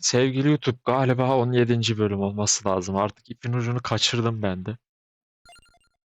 Sevgili YouTube galiba 17. bölüm olması lazım. Artık ipin ucunu kaçırdım ben de.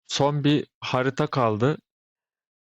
Son bir harita kaldı.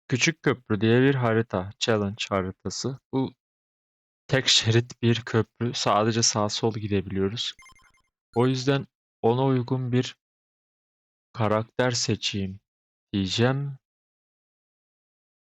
Küçük Köprü diye bir harita. Challenge haritası. Bu tek şerit bir köprü. Sadece sağ sol gidebiliyoruz. O yüzden ona uygun bir karakter seçeyim diyeceğim.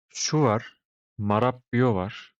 Şu var. Marabio var.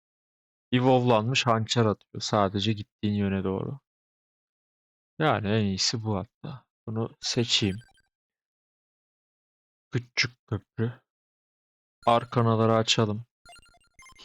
Evolve'lanmış hançer atıyor. Sadece gittiğin yöne doğru. Yani en iyisi bu hatta. Bunu seçeyim. Küçük köprü. Arkanaları açalım.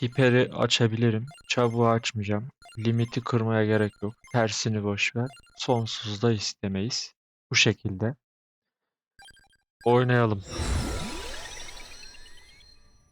Hiperi açabilirim. Çabuğu açmayacağım. Limiti kırmaya gerek yok. Tersini boş ver. Sonsuzda istemeyiz. Bu şekilde. Oynayalım.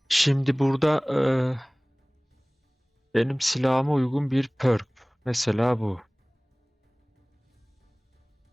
Şimdi burada eee, benim silahıma uygun bir perk. Mesela bu.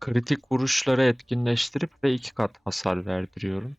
Kritik vuruşları etkinleştirip ve iki kat hasar verdiriyorum.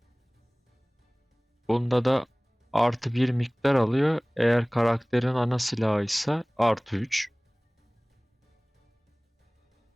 Bunda da artı bir miktar alıyor. Eğer karakterin ana silahı ise artı 3.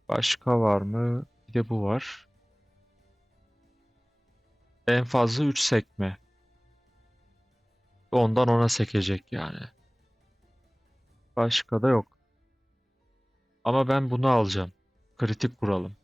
Başka var mı? Bir de bu var. En fazla 3 sekme. Ondan ona sekecek yani. Başka da yok. Ama ben bunu alacağım. Kritik vuralım.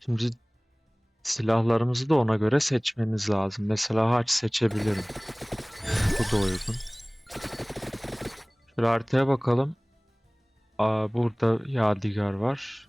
Şimdi silahlarımızı da ona göre seçmemiz lazım. Mesela haç seçebilirim. Bu da uygun. Şöyle haritaya bakalım. Aa, burada Yadigar var.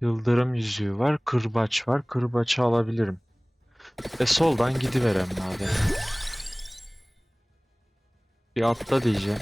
Yıldırım yüzüğü var. Kırbaç var. Kırbaçı alabilirim. E soldan gidiverem madem. Bir atla diyeceğim.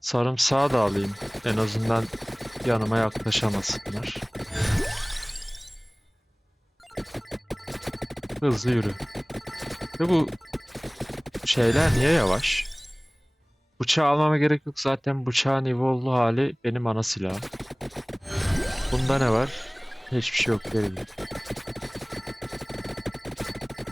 Sarımsağı da alayım. En azından yanıma yaklaşamasınlar. Hızlı yürü. Ve bu şeyler niye yavaş? Bıçağı almama gerek yok. Zaten bıçağın evolvlu hali benim ana silahım. Bunda ne var? Hiçbir şey yok. Geri git.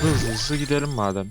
Hızlı hızlı gidelim madem.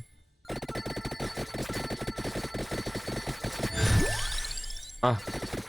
Ah,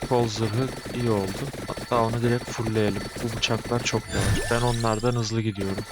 kol zırhı iyi oldu. Hatta onu direkt fullleyelim. Bu bıçaklar çok yavaş. Ben onlardan hızlı gidiyorum.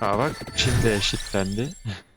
Ha bak, şimdi eşitlendi.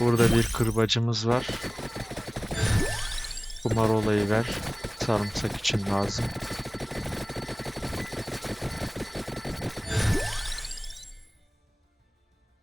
Burada bir kırbacımız var. Kumar olayı ver. Sarımsak için lazım.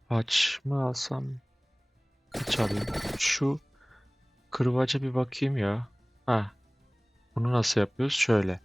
Haç mı alsam? Haç alayım. Şu kırbaca bir bakayım ya. Ha. Bunu nasıl yapıyoruz? Şöyle.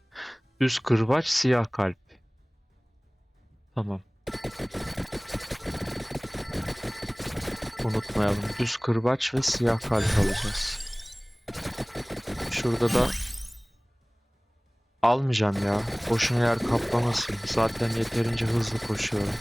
Düz kırbaç, siyah kalp. Tamam. Unutmayalım. Düz kırbaç ve siyah kalp alacağız. Şurada da almayacağım ya. Boşuna yer kaplamasın. Zaten yeterince hızlı koşuyorum.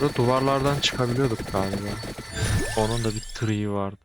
Burada duvarlardan çıkabiliyorduk galiba. Onun da bir triği vardı.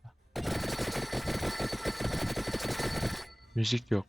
Müzik yok.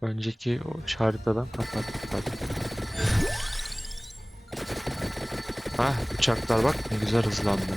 Önceki o haritadan kapattık tabii. Ah uçaklar bak ne güzel hızlandı.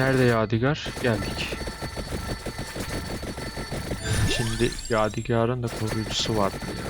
Nerede Yadigar? Geldik. Şimdi Yadigar'ın da koruyucusu vardı ya.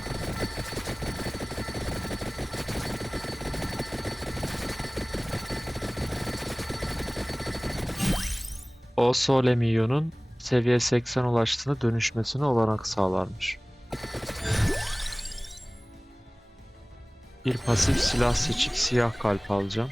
O Solemio'nun seviye 80 ulaştığında dönüşmesine olanak sağlarmış. Bir pasif silah seçip siyah kalp alacağım.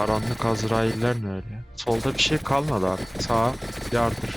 Karanlık Azrailler ne öyle? Solda bir şey kalmadı artık. Sağa yardır.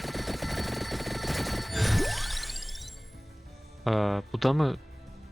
Ee, bu da mı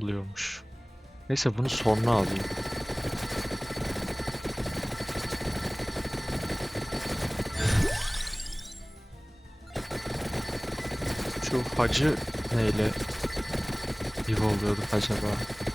oluyormuş? Neyse bunu sonra alayım. Şu hacı neyle ev oluyorduk acaba?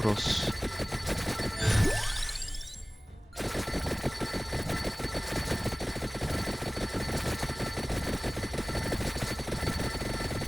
Cross.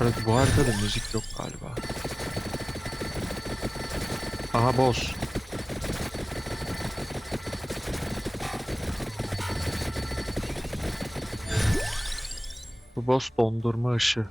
Burada bu haritada müzik yok galiba. Aha boss. Bu boss dondurma ışığı.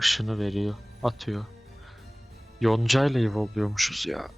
Işını veriyor. Atıyor. Yoncayla evolluyormuşuz ya.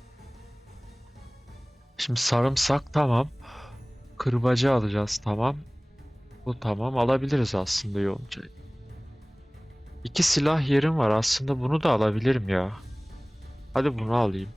Şimdi sarımsak tamam. Kırbacı alacağız tamam. Bu tamam alabiliriz aslında yoncayı. İki silah yerim var aslında bunu da alabilirim ya. Hadi bunu alayım.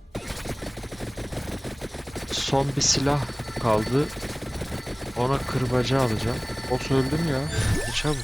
Son bir silah kaldı. Ona kırbacı alacağım. Boss öldüm ya. Çabuk.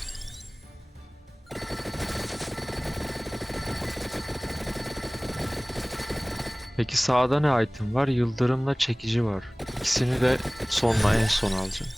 Peki sağda ne item var? Yıldırımla çekici var. İkisini de sonla en son alacağım.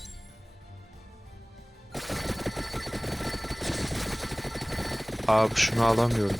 Abi şunu alamıyorum.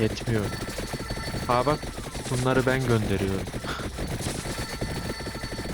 Yetmiyor. Aa bak bunları ben gönderiyorum.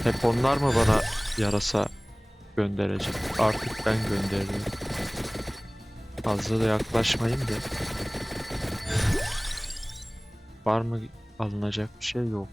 Hep onlar mı bana yarasa gönderecek? Artık ben gönderiyorum. Fazla da yaklaşmayayım da. Var mı alınacak bir şey yok.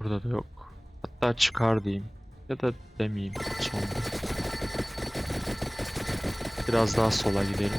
Burada da yok. Hatta çıkar diyeyim. Ya da demeyeyim sonra. Biraz daha sola gidelim.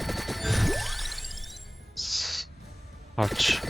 Aç.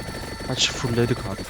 Aç fullledik abi.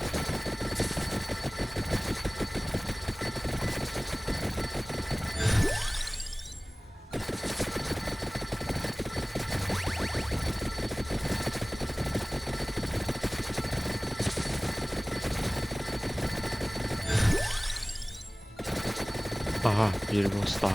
Aha bir boss daha.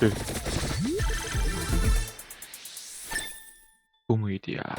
Düştü. Bu muydu ya?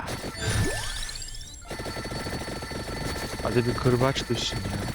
Hadi bir kırbaç düşsün ya.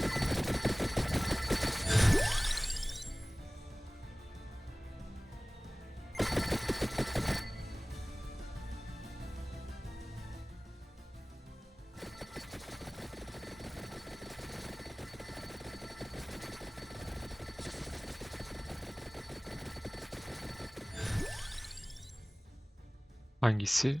Hangisi?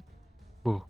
Bu.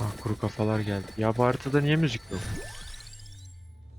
Ah kuru kafalar geldi. Ya bu haritada niye müzik yok?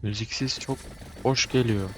Müziksiz çok hoş geliyor.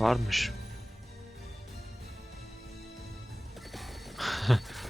Varmış.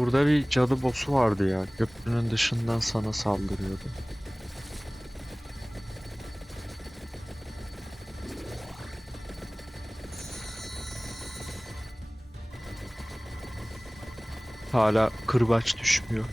Burada bir cadı boss'u vardı ya. Köprünün dışından sana saldırıyordu. Hala kırbaç düşmüyor.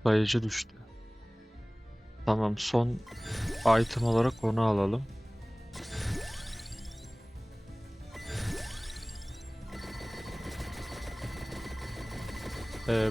Çok dayıcı düştü. Tamam son item olarak onu alalım. Ee,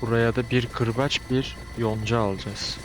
buraya da bir kırbaç bir yonca alacağız.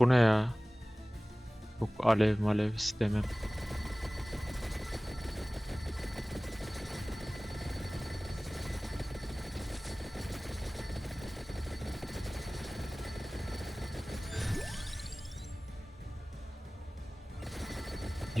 Bu ne ya? Çok alev malev istemem.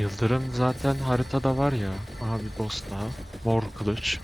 Yıldırım zaten haritada var ya. Aha bir boss daha. Mor kılıç.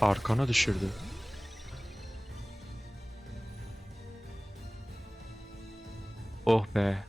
Arkana düşürdü. Oh be.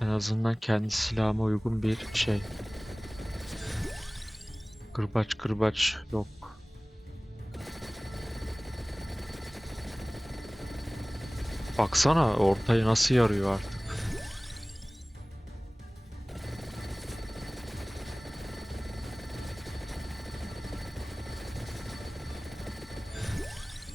En azından kendi silahıma uygun bir şey. Kırbaç kırbaç yok. Baksana ortayı nasıl yarıyor artık.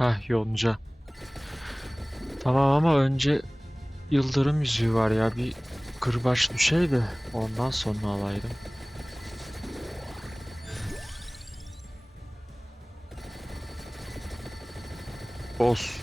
Hah yonca. Tamam ama önce yıldırım yüzüğü var ya bir kırbaç düşeydi ondan sonra alaydım. Boss.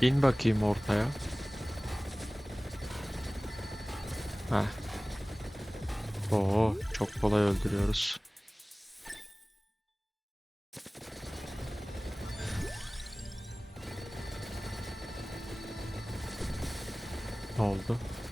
İn bakayım ortaya. Heh. Oo, çok kolay öldürüyoruz.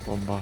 Bomba.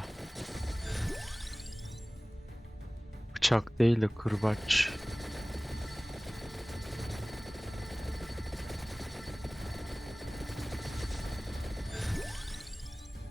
Bıçak değil de kırbaç.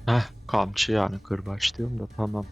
Heh, kamçı yani kırbaç diyorum da tamam.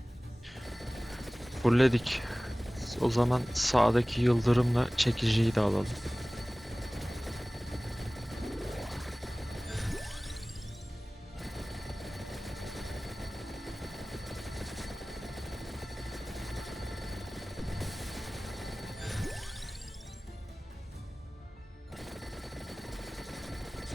Fullledik. O zaman sağdaki yıldırımla çekiciyi de alalım.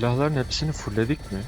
Silahların hepsini fullledik mi?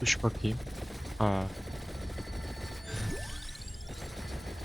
Düş bakayım. Aa.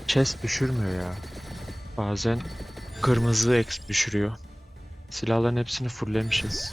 Chest düşürmüyor ya. Bazen kırmızı X düşürüyor. Silahların hepsini fulllemişiz.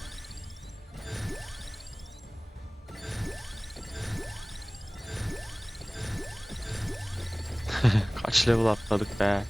Kaç level atladık be.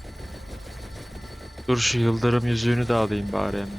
Dur şu yıldırım yüzüğünü de alayım bari hemen.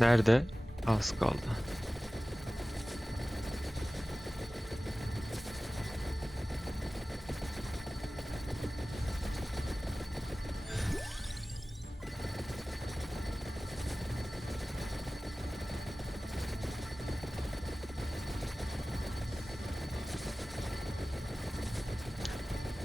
Nerede? Az kaldı.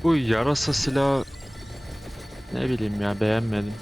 Bu yarasa silahı ne bileyim ya beğenmedim.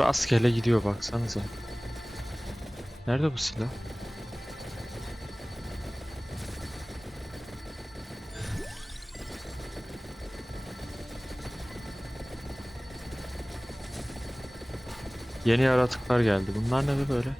Rastgele gidiyor baksanıza. Nerede bu silah? Yeni yaratıklar geldi. Bunlar ne böyle?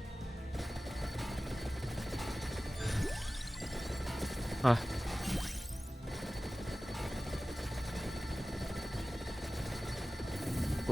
Hah.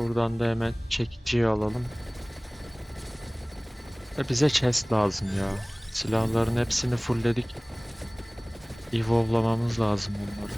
Buradan da hemen çekiciyi alalım. E bize chest lazım ya. Silahların hepsini fullledik. Evolve'lamamız lazım onları.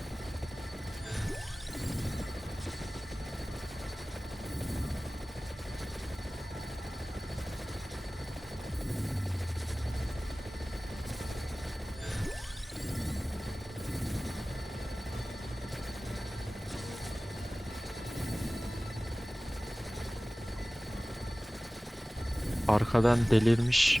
Arkadan delirmiş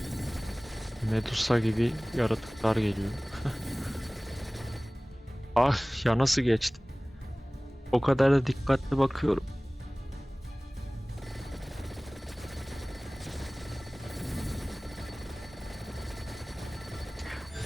Medusa gibi yaratıklar geliyor. ah ya nasıl geçti? O kadar da dikkatli bakıyorum.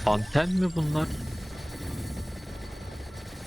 Anten mi bunlar?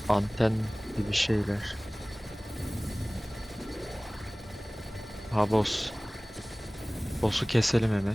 Anten gibi şeyler. Ha boss. Boss'u keselim hemen.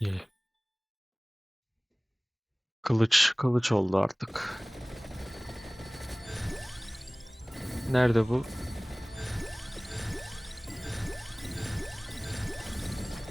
İyi. Kılıç, kılıç oldu artık. Nerede bu?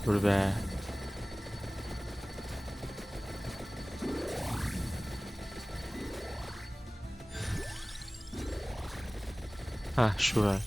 Dur be. Ha şuraya.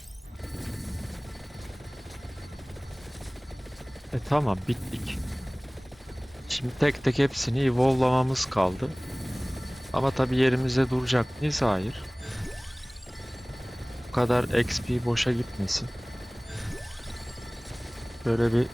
E tamam bittik. Şimdi tek tek hepsini evolve'lamamız kaldı. Ama tabi yerimizde duracak mıyız? Hayır. Bu kadar XP boşa gitmesin. Böyle bir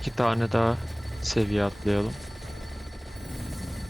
iki tane daha seviye atlayalım.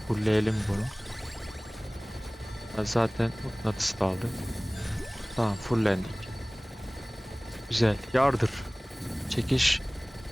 Fullleyelim bunu. Ha, zaten mıknatıs da aldık. Tamam fullendik. Güzel. Yardır. Çekiş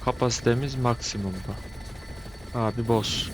kapasitemiz maksimumda. Abi boss.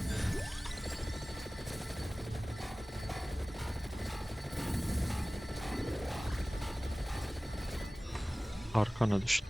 Arkana düştü.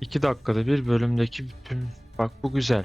2 dakikada bir bölümdeki bütün... Bak bu güzel.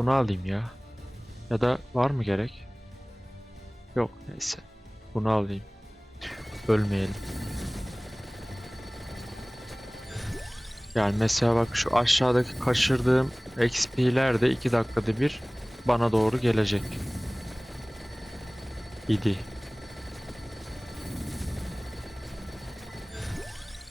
Bunu alayım ya. Ya da var mı gerek? Yok neyse. Bunu alayım. Ölmeyelim. Yani mesela bak şu aşağıdaki kaçırdığım XP'ler de 2 dakikada bir bana doğru gelecek. İdi.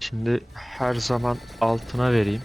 Şimdi her zaman altına vereyim.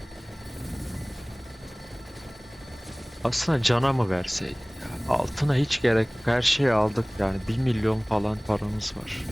Aslında cana mı verseydim ya? Altına hiç gerek. Her şeyi aldık yani. 1 milyon falan paramız var.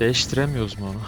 Değiştiremiyoruz mu onu?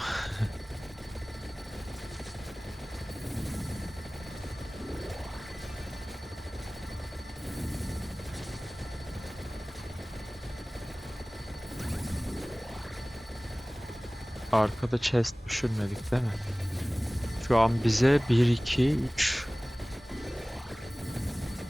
Arkada chest düşürmedik değil mi? Şu an bize 1, 2, 3,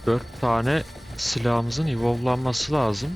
4 tane silahımızın evolve'lanması lazım.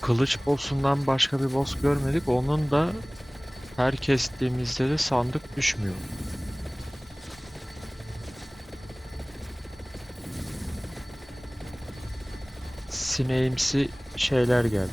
Kılıç boss'undan başka bir boss görmedik. Onun da her kestiğimizde de sandık düşmüyor. Sineğimsi şeyler geldi.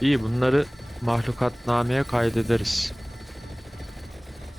İyi bunları mahlukatnameye kaydederiz.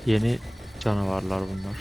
Yeni canavarlar bunlar.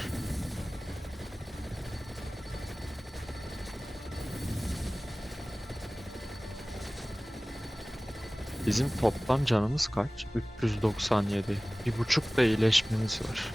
Bizim toplam canımız kaç? 397. Bir buçuk da iyileşmemiz var.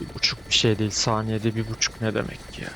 Bir buçuk bir şey değil. Saniyede bir buçuk ne demek ya?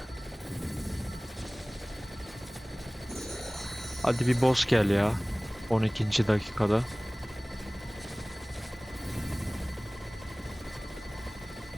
Hadi bir boss gel ya. 12. dakikada.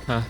Heh.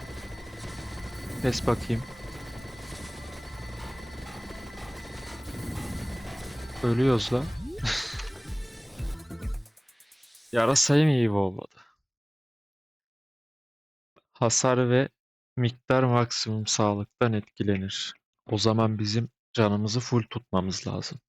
Kes bakayım. Ölüyoruz la. Yarasayı mı iyi olmadı? Hasar ve miktar maksimum sağlıktan etkilenir. O zaman bizim canımızı full tutmamız lazım.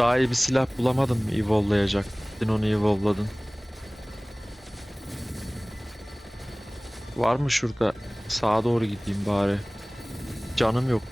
Daha iyi bir silah bulamadın mı evolve'layacak? Gittin onu evolve'ladın. Var mı şurada? Sağa doğru gideyim bari. Canım yok.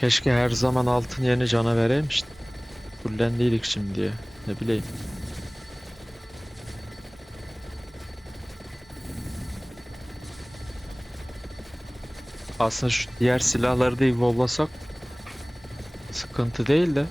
Keşke her zaman altın yerine cana vereymiştim. Fullendiydik şimdiye. Ne bileyim. Aslında şu diğer silahları da evolve'lasak Sıkıntı değil de.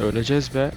Öleceğiz be.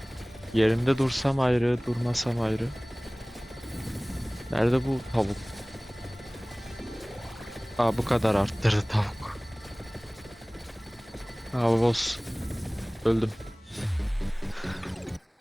Yerimde dursam ayrı, durmasam ayrı. Nerede bu tavuk? Aa bu kadar arttırdı tavuk. Aa boss. Öldüm.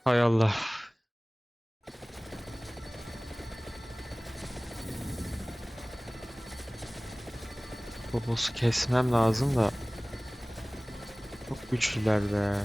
Hay Allah. Boss'u kesmem lazım da. Çok güçlüler be.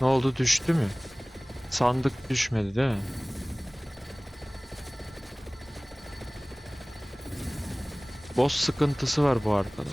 Ne oldu düştü mü? Sandık düşmedi değil mi? Boss sıkıntısı var bu arkada.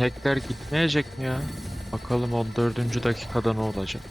Sinekler gitmeyecek mi ya? Bakalım 14. dakikada ne olacak?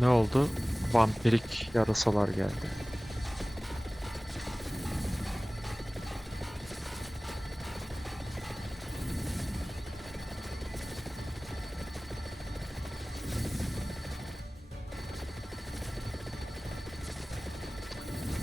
Ne oldu? Vampirik yarasalar geldi.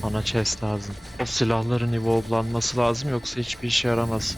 Bana chest lazım. O silahların evolve'lanması lazım yoksa hiçbir işe yaramaz.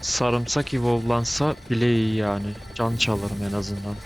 Sarımsak evolve'lansa bile iyi yani. Can çalarım en azından.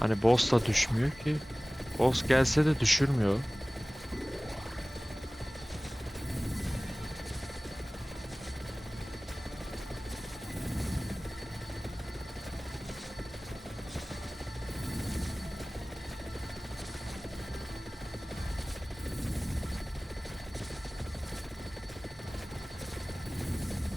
Hani boss da düşmüyor ki. Boss gelse de düşürmüyor.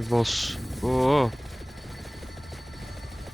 Bir boss. Oo.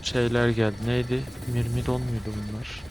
Şeyler geldi. Neydi? Mirmidon muydu bunlar?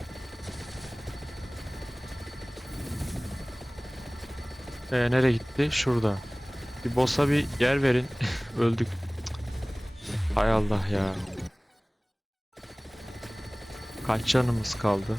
Ee, nereye gitti? Şurada. Bir boss'a bir yer verin. Öldük. Hay Allah ya. Kaç canımız kaldı?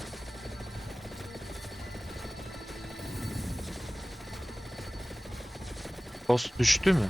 Boss düştü mü?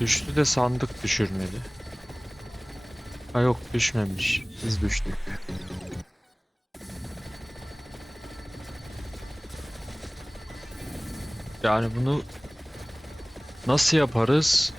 Düştü de sandık düşürmedi. Ha yok düşmemiş. Biz düştük. Yani bunu nasıl yaparız?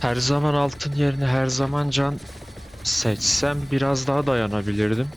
Her zaman altın yerine her zaman can seçsem biraz daha dayanabilirdim.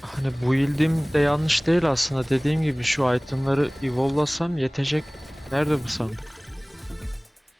Hani bu build'im de yanlış değil aslında. Dediğim gibi şu itemları evolve'lasam yetecek. Nerede bu sandık?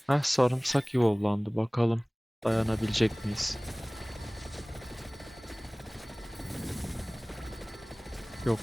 Heh sarımsak evolve'landı. Bakalım dayanabilecek miyiz? Yok.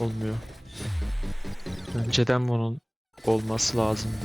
Olmuyor. Önceden bunun olması lazımdı.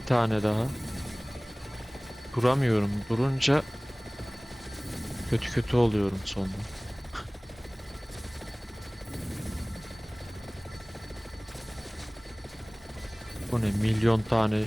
Bir tane daha. Duramıyorum. Durunca kötü kötü oluyorum sonra. Bu ne? Milyon tane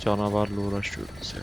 canavarla uğraşıyoruz ya.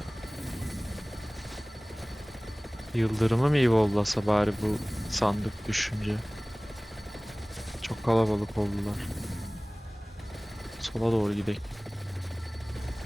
Yıldırımı mı evolve'lasa bari bu sandık düşünce. Çok kalabalık oldular. Sola doğru gidelim.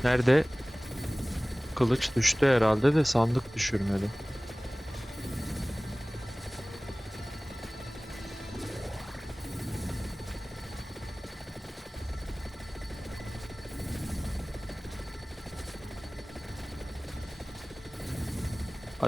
Nerede? Kılıç düştü herhalde de sandık düşürmedi.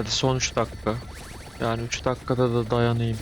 Hadi son 3 dakika. Yani 3 dakikada da dayanayım.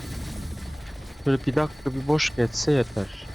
Böyle bir dakika bir boş geçse yeter.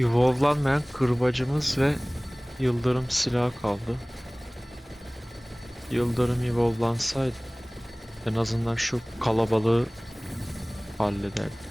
Evolve'lanmayan kırbacımız ve yıldırım silahı kaldı. Yıldırım evolve'lansaydı en azından şu kalabalığı hallederdik.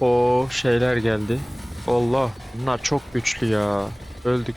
O şeyler geldi. Allah, bunlar çok güçlü ya. Öldük.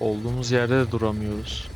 Olduğumuz yerde de duramıyoruz.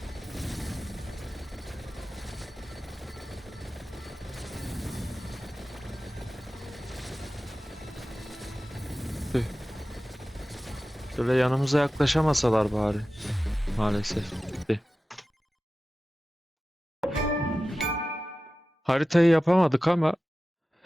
Şöyle yanımıza yaklaşamasalar bari. Maalesef. Haritayı yapamadık ama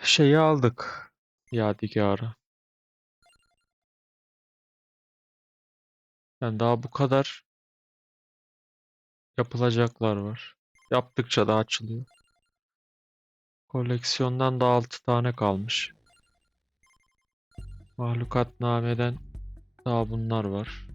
şeyi aldık. Yadigarı. Yani daha bu kadar yapılacaklar var. Yaptıkça da açılıyor. Koleksiyondan da 6 tane kalmış. Mahlukatnameden daha bunlar var.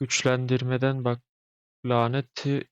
Güçlendirmeden bak laneti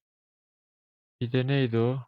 bir de neydi o?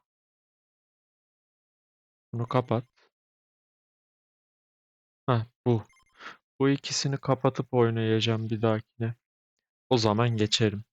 Bunu kapat. Heh bu. Bu ikisini kapatıp oynayacağım bir dahakine. O zaman geçerim.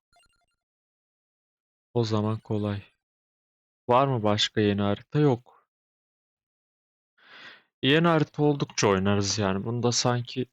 O zaman kolay. Var mı başka yeni harita? Yok. Yeni harita oldukça oynarız yani. Bunda sanki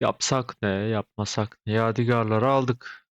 yapsak ne, yapmasak ne. Yadigarları aldık.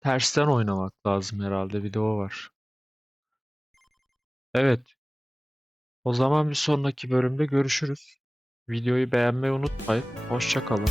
Tersten oynamak lazım herhalde. Bir de o var. Evet. O zaman bir sonraki bölümde görüşürüz. Videoyu beğenmeyi unutmayın. Hoşça kalın.